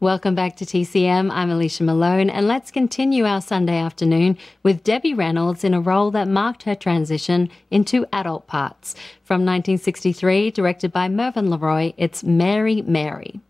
Welcome back to TCM. I'm Alicia Malone, and let's continue our Sunday afternoon with Debbie Reynolds in a role that marked her transition into adult parts. From 1963, directed by Mervyn LeRoy, it's Mary Mary.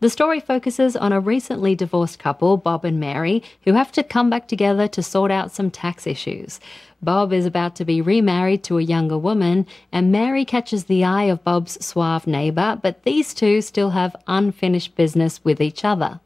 The story focuses on a recently divorced couple, Bob and Mary, who have to come back together to sort out some tax issues. Bob is about to be remarried to a younger woman, and Mary catches the eye of Bob's suave neighbour, but these two still have unfinished business with each other.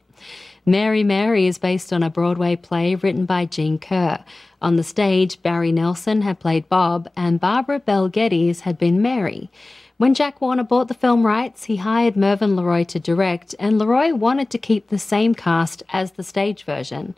Mary Mary is based on a Broadway play written by Jean Kerr. On the stage, Barry Nelson had played Bob, and Barbara Bel Geddes had been Mary. When Jack Warner bought the film rights, he hired Mervyn LeRoy to direct, and LeRoy wanted to keep the same cast as the stage version.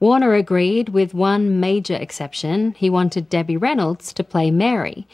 Warner agreed with one major exception. He wanted Debbie Reynolds to play Mary.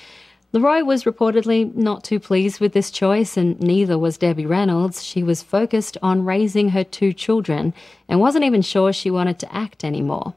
LeRoy was reportedly not too pleased with this choice, and neither was Debbie Reynolds. She was focused on raising her two children and wasn't even sure she wanted to act anymore.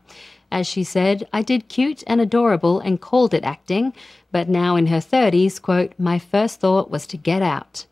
As she said, I did cute and adorable and called it acting, but now in her 30s, quote, my first thought was to get out.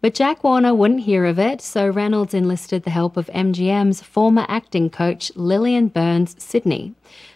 But Jack Warner wouldn't hear of it, so Reynolds enlisted the help of MGM's former acting coach Lillian Burns Sidney.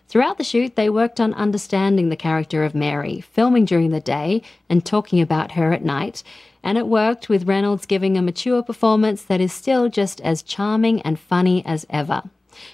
Throughout the shoot, they worked on understanding the character of Mary, filming during the day and talking about her at night. And it worked with Reynolds giving a mature performance that is still just as charming and funny as ever.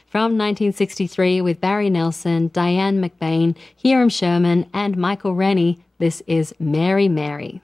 From 1963, with Barry Nelson, Diane McBain, Hiram Sherman, and Michael Rennie, this is Mary Mary.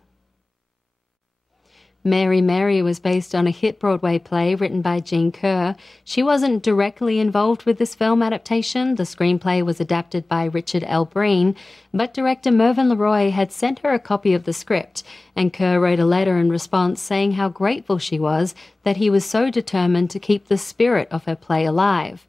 Mary Mary was based on a hit Broadway play written by Jean Kerr. She wasn't directly involved with this film adaptation. The screenplay was adapted by Richard L. Breen, but director Mervyn LeRoy had sent her a copy of the script, and Kerr wrote a letter in response saying how grateful she was that he was so determined to keep the spirit of her play alive.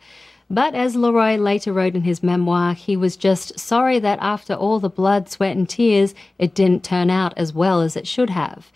But as LeRoy later wrote in his memoir, he was just sorry that after all the blood, sweat, and tears, it didn't turn out as well as it should have.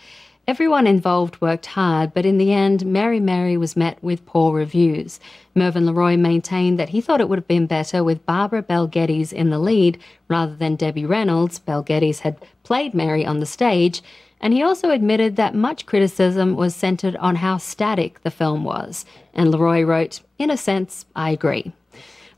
Everyone involved worked hard, but in the end, Mary Mary was met with poor reviews. Mervyn LeRoy maintained that he thought it would have been better with Barbara Bel Geddes in the lead rather than Debbie Reynolds. Bel Geddes had played Mary on the stage, and he also admitted that much criticism was centered on how static the film was. And LeRoy wrote, In a sense, I agree.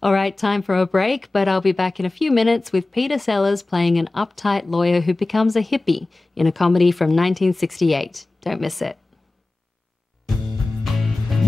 All right, time for a break, but I'll be back in a few minutes with Peter Sellers playing an uptight lawyer who becomes a hippie in a comedy from 1968. Don't miss it.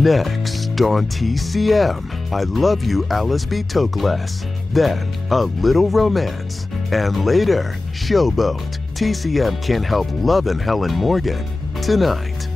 Next on TCM, I Love You, Alice B. Toklas. Then, A Little Romance. And later, Showboat. TCM can help loving Helen Morgan tonight.